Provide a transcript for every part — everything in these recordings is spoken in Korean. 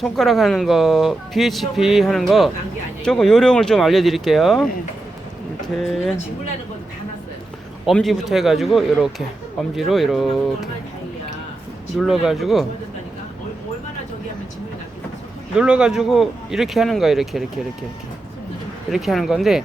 손가락 하는 거, BHP 하는 거 조금 요령을 좀 알려드릴게요. 네. 이렇게. 엄지부터 해가지고 이렇게 엄지로 이렇게. 눌러가지고. 눌러가지고 이렇게 하는 거야 이렇게 이렇게 이렇게 이렇게 이렇게 하는 건데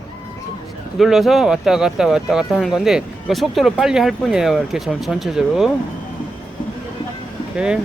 눌러서 왔다 갔다 왔다 갔다 하는 건데 속도를 빨리 할 뿐이에요 이렇게 전, 전체적으로 이렇게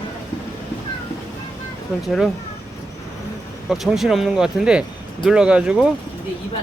전체로 막 정신 없는 것 같은데 눌러가지고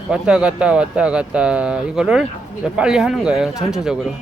왔다 갔다 왔다 갔다 이거를 빨리 하는 거예요 전체적으로?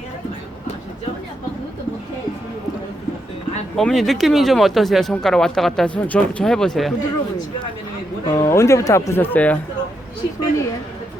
어머니 느낌이 좀 어떠세요 손가락 왔다 갔다 손, 저, 저 해보세요 어, 언제부터 아프셨어요.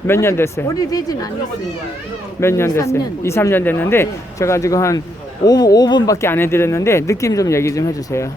몇 년 됐어요 오래되진 않았어요. 몇년 이, 됐어요? 삼 년. 2, 3년 됐는데 제가 지금 한 5분, 5분밖에 안 해드렸는데 느낌 좀 얘기 좀 해주세요.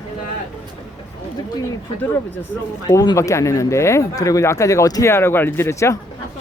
부드러워졌어요. 5분밖에 안 했는데 그리고 아까 제가 어떻게 하라고 알려드렸죠?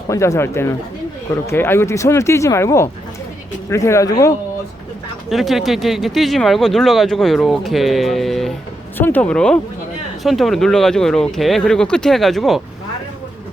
혼자서 할 때는 그렇게 아 이거 어떻게 손을 띄지 말고 이렇게 해가지고 이렇게 이렇게 이렇게, 이렇게 띄지 말고 눌러가지고 이렇게 손톱으로 손톱으로 눌러가지고 이렇게 그리고 끝에 해가지고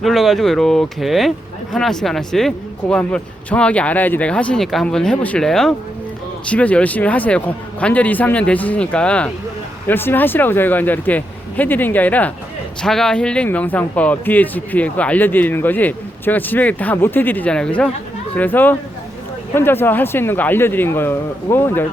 눌러가지고 이렇게 하나씩 하나씩 그거 한번 정확히 알아야지 내가 하시니까 한번 해보실래요? 집에서 열심히 하세요. 거- 관절이 2, 3년 되시니까 열심히 하시라고 저희가 이제 이렇게 해드리는 게 아니라 자가 힐링 명상법, BHP 그거 알려드리는 거지 제가 집에 다 못 해드리잖아요. 그죠? 그래서 혼자서 할 수 있는 거 알려드린 거고 이제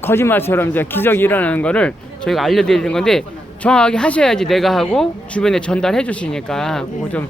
거짓말처럼 이제 기적이 일어나는 거를 저희가 알려드리는 건데 정확하게 하셔야지 내가 하고 주변에 전달해 주시니까 그거 좀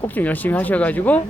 꼭 좀 열심히 하셔가지고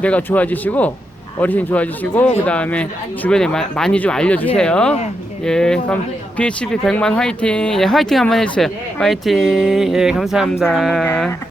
내가 좋아지시고 어르신 좋아지시고 그 다음에 주변에 마- 많이 좀 알려주세요. 예, 그럼 BHP 100만 화이팅. 예, 화이팅 한번 해주세요. 화이팅. 예, 감사합니다.